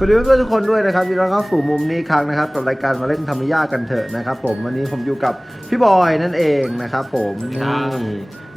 วัสดีเพื่อนๆทุกคนด้วยนะครับยินดีต้อนรับเข้าสู่มุมนี้อีกครั้งนะครับกับรายการมาเล่นธรรมยากันเถอะนะครับ ผมวันนี้ผมอยู่กับพี่บอยนั่นเองนะครับผมสวัสดีนี่ครับ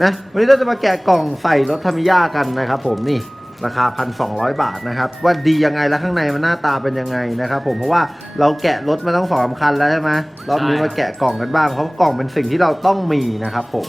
นะวันนี้เราจะมาแกะกล่องใส่รถธรรมยากันนะครับ ผมนี่ราคา 1,200 บาทนะครับว่าดียังไงแล้วข้างในมันหน้าตาเป็นยังไงนะครับ ผมเพราะว่าเราแกะรถมาต้องสองสามคันแล้วใช่ไหมรอบนี้มาแกะกล่องกันบ้างเพราะกล่องเป็นสิ่งที่เราต้องมีนะครับ ผม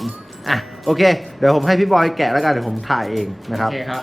อะโอเค เดี๋ยวผมให้พี่บอยแกะแล้วกันเดี๋ยวผมถ่ายเองนะครับโอเคครับ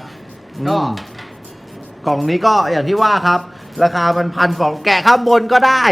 อืมก็ กล่องนี้ก็อย่างที่ว่าครับ ราคามันพันสองแกะข้างบนก็ได้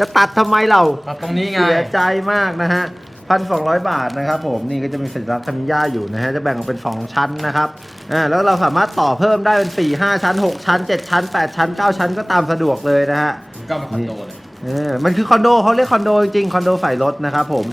จะตัดทำไมเราตัดตรงนี้ไง เสียใจมากนะฮะพันสองร้อยบาทนะครับผมนี่ก็จะมีสัญลักษณ์ธรรมย่าอยู่นะฮะจะแบ่งออกเป็น 2 ชั้นนะครับอ่าแล้วเราสามารถต่อเพิ่มได้เป็น 4 5 ชั้น 6 ชั้น 7 ชั้น 8 ชั้น 9 ชั้นก็ตามสะดวกเลยนะฮะ ก็มาคอนโดเลยเออมันคือคอนโดเขาเรียกคอนโดจริงๆคอนโดใส่รถนะครับผม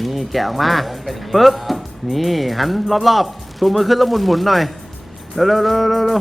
นี่แกะออกมาเป็นอย่างนี้ปึ๊บ ครับนี่หันรอบๆซูมมือขึ้นแล้วหมุนๆหน่อย เร็วๆเร็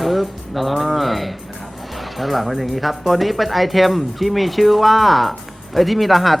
วๆเร็วๆเร็วปึ๊บแล้วก็เป็นอย่างนี้นะครับด้านหลังเป็นอย่างนี้ครับ ตัวนี้เป็นไอเทมที่มีชื่อว่าไอยที่มีรหัส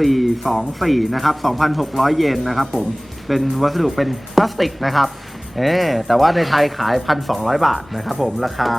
15424 นะครับ 2,600 เยนนะครับผม เป็นวัสดุเป็นพลาสติกนะครับ เออแต่ว่าในไทยขาย 1,200 บาทนะครับผม ราคา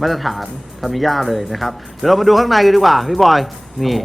มาตรฐานทามิยาเลยนะครับ เดี๋ยวเรามาดูข้างในกันดีกว่า พี่บอย นี่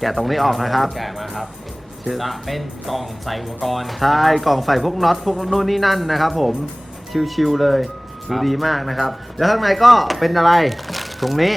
แกะตรงนี้ออกนะครับ แกะมาครับชื่อจะเป็นกล่องใส่อุปกรณ์ใช่ กล่องใส่พวกน็อตพวกนู่นนี่นั่นนะครับผม ชิวๆเลยครัดูบ ดีมากนะครับ แล้วข้างในก็เป็นอะไรตรงนี้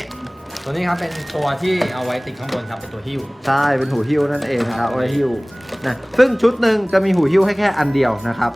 ตัวนี้ครับเป็นตัวที่เอาไว้ติดข้างบนครับเป็นตัวหิ้ว ใช่เป็นหูหิ้วนั่นเองนะครับครับเอาไว้หิ้วนะซึ่งชุดหนึ่งจะมีหูหิ้วให้แค่อันเดียวนะครับ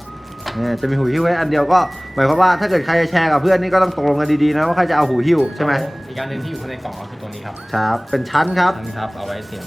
เนี่ยจะมีหูหิ้วให้อันเดียวก็หมายความว่าถ้าเกิดใครจะแชร์กับเพื่อนนี่ก็ต้องตกลงกันดีๆนะว่าใครจะเอาหูหิ้วใช่ไหมอีกการหนึ่งที่อยู่ข้างในกล่องก็คือตัวนี้ครับครับเป็นชั้นครับ อันนี้ครับเอาไว้เสียบ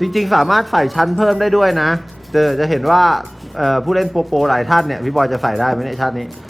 จริงๆ สามารถใส่ชั้นเพิ่มได้ด้วยนะ เจอจะเห็นว่าเอ่อผู้เล่นโปรโปรหลายท่านเนี่ยพี่บอยจะใส่ได้ไหมเนี่ยชาตินี้ใส่ย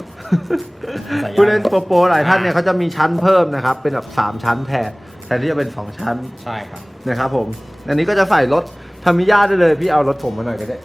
าง ผู้เล่นโปรโปรหลายท่านเนี่ยเขาจะมีชั้นเพิ่มนะครับ เป็นแบบ3ชั้นแทนแทนที่จะเป็น 2 ชั้นใช่ครับนะครับผม อันนี้ก็จะใส่รถทามิยาได้เลยพี่เอารถผมมาหน่อยก็ได้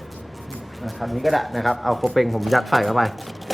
อะคันนี้ก็ได้นะครับ เอาโคเปงผมยัดใส่เข้าไป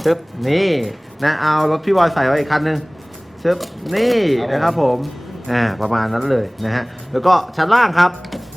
ชึบนี่นะเอารถพี่บอยใส่ไว้อีกคันหนึงชึบนี่นะครับผมอ่าประมาณนั้นเลยนะฮะแล้วก็ชั้นล่างครับ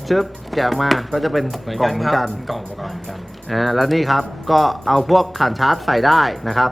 ชึบ แกะออกมาก็จะเป็นเหมือนกล่กัองนเหมือคนรักับนกล่องอุปกรณ์เหมือนกันอ่าแล้วนี่ครับก็เอาพวกขานชาร์จใส่ได้นะครับ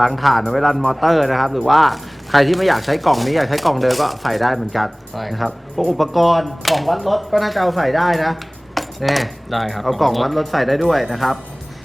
รังถ่านเอาไว้รันมอเตอร์นะครับ หรือว่าใครที่ไม่อยากใช้กล่องนี้อยากใช้กล่องเดิมก็ใส่ได้เหมือนกันใช่ นะครับพวกอุปกรณ์กล่องวัดรถก็น่าจะเอาใส่ได้นะแน่ได้ครับเอากล่องวัดรถใส่ได้ด้วยนะครับ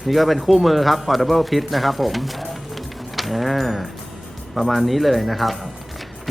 นี่ก็เป็นคู่มือครับ portable pit นะครับผมอ่าประมาณนี้เลยนะครับ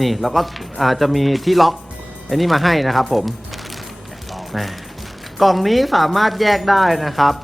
นี่แล้วก็อาจจะมีที่ล็อกไอ้นี่มาให้นะครับผมกล่องแหม่ กล่องนี้สามารถแยกได้นะครับ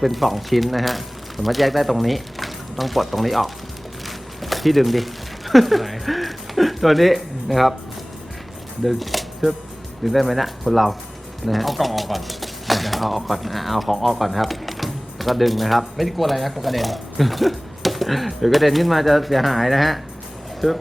เป็น 2 ชิ้นนะฮะ สามารถแยกได้ตรงนี้ ต้องปลดตรงนี้ออก ที่ดึงดิ ไหน ตัวนี้นะครับ ดึงชึบดึงได้ไหมนะคนเรา นะฮะเอากล่องออกก่อน เอาออกก่อนอะเอาของออกก่อนครับ แล้วก็ดึงนะครับ ไม่ได้กลัวอะไรนะกลัวกระเด็นเดี๋ยวกระเด็นขึ้นมาจะเสียหายนะฮะชึบ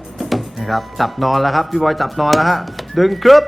นะครับ จับนอนแล้วครับ พี่บอยจับนอนแล้วฮะ ดึงครึบ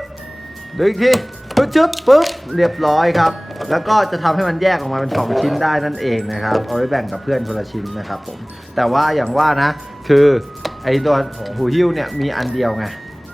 ดึงอีกที ปึ๊บชึบปึ๊บเรียบร้อยครับ แล้วก็จะทำให้มันแยกออกมาเป็น 2 ชิ้นได้นั่นเองนะครับ เอาไว้แบ่งกับเพื่อนคนละชิ้นนะครับผม แต่ว่าอย่างว่านะ คือไอ้ตัวหูหิ้วเนี่ยมีอันเดียวไง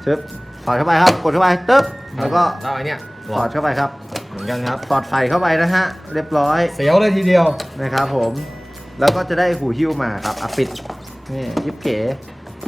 ชึบสอดเข้าไปครับ กดเข้าไปตึ๊บ แล้วก็แล้วไอ้เนี่ยสอดเข้าไปครับ เหมือนกันครับสอดใส่เข้าไปนะฮะ เรียบร้อย เสียวเลยทีเดียว นะครับผม แล้วก็จะได้หูหิ้วมาครับอะปิด นี่ยิบเก๋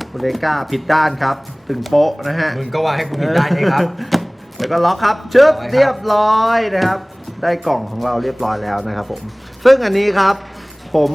โบเลก้าผิดด้านครับถึงโป๊ะนะฮะ มึงก็ว่าให้กูผิดได้ใช่ครับ แล้วก็ล็อกครับชึบร้อยครับเรียบร้อยนะครับ ได้กล่องของเราเรียบร้อยแล้วนะครับผม ซึ่งอันนี้ครับ ผม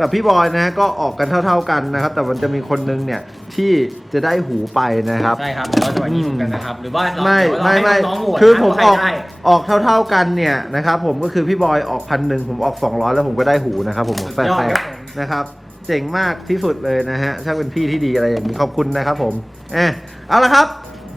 กับพี่บอยนะฮะก็ออกกันเท่า ๆกันนะครับ แต่มันจะมีคนนึงเนี่ยที่จะได้หูไปนะครับ ใช่ครับเดี๋ยวเราจะมายิงกันนะครับ หรือว่าเราไม่เดี๋ยวเราไม่ให้ไม่น้องๆโหวตคือนะผมว่าออกใครได้ออกเท่า ๆกันเนี่ยนะครับ ผมก็คือพี่บอยออกพันหนึ่งผมออก 200 แล้วผมก็ได้หูนะครับ ผมสุดแฟยอดร์ครับผมๆนะครับเจ๋งมากที่สุดเลยนะฮะช่างเป็นพี่ที่ดีอะไรอย่างนี้ขอบคุณนะครับผมเออเอาละครับ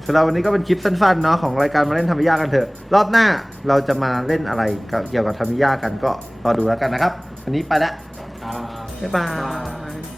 สำหรับวันนี้ก็เป็นคลิปสั้นๆเนาะของรายการมาเล่นธรรมิยากันเถอะ รอบหน้าเราจะมาเล่นอะไรกับเกี่ยวกับธรรมิยากันก็รอดูแล้วกันนะครับ วันนี้ไปละอ่าบ๊ายบาย